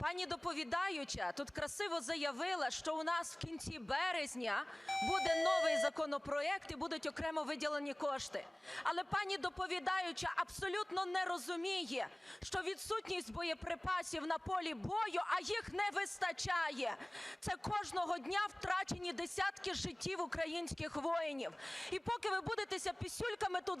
Пані доповідаюча тут красиво заявила, що у нас в кінці березня буде новий законопроект і будуть окремо виділені кошти. Але пані доповідаюча абсолютно не розуміє, що відсутність боєприпасів на полі бою, а їх не вистачає. Це кожного дня втрачені десятки життів українських воїнів. І поки ви будетеся пісюльками тут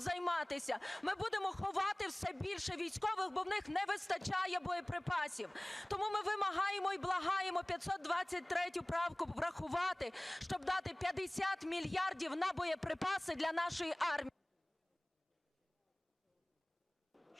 займатися, ми будемо ховати все більше військових, бо в них не вистачає боєприпасів. Тому ми вимагаємо і благаємо 523 правку врахувати, щоб дати 50 мільярдів на боєприпаси для нашої армії.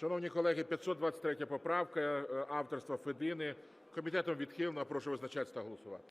Шановні колеги, 523 поправка е, авторства Федини. Комітетом відхилена. Прошу визначатися та голосувати.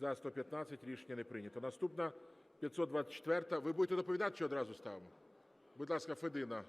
За 115 рішення не прийнято. Наступна 524. Ви будете доповідати чи одразу ставимо? Будь ласка, Федина.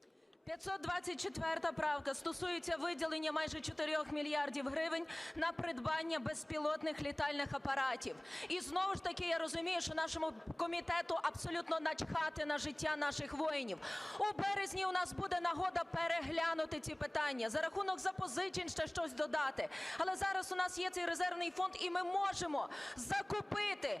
524 правка стосується виділення майже 4 мільярдів гривень на придбання безпілотних літальних апаратів. І знову ж таки я розумію, що нашому комітету абсолютно начхати на життя наших воїнів. У березні у нас буде нагода переглянути ці питання за рахунок запозичень ще щось додати. Але зараз у нас є цей резервний фонд, і ми можемо закупити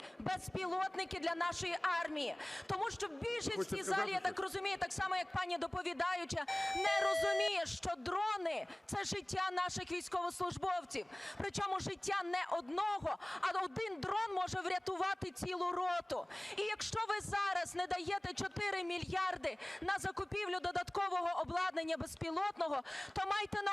безпілотники для нашої армії. Тому що більшість в цій залі, я так розумію, так само як пані доповідаюча, не розуміє, що дрони це життя наших військовослужбовців. Причому життя не одного, а один дрон може врятувати цілу роту. І якщо ви зараз не даєте 4 мільярди на закупівлю додаткового обладнання безпілотного, то майте на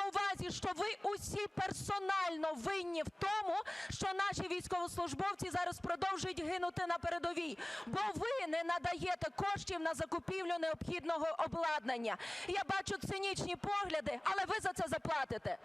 увазі, що ви усі персонально винні в тому, що наші військовослужбовці зараз продовжують гинути на передовій, бо ви не надаєте коштів на закупівлю необхідного обладнання. Я бачу цинічні погляди, але ви за це заплатите.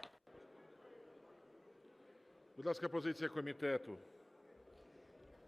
Будь ласка, позиція комітету.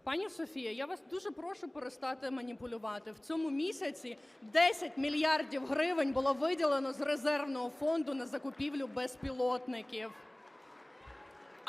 Пані Софія, я вас дуже прошу перестати маніпулювати. В цьому місяці 10 мільярдів гривень було виділено з резервного фонду на закупівлю безпілотників.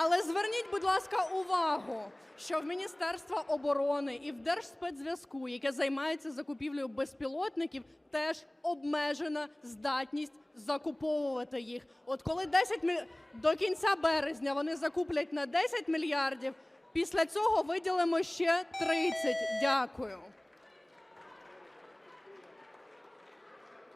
Але зверніть, будь ласка, увагу, що в Міністерства оборони і в Держспецзв'язку, яке займається закупівлею безпілотників, теж обмежена здатність закуповувати їх. От коли 10 мі... до кінця березня вони закуплять на 10 мільярдів, після цього виділимо ще 30. Дякую.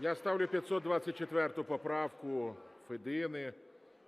Я ставлю 524 поправку Федини.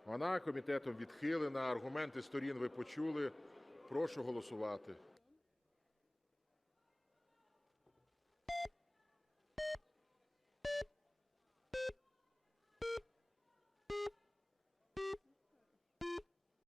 Вона комітетом відхилена. Аргументи сторін ви почули. Прошу голосувати.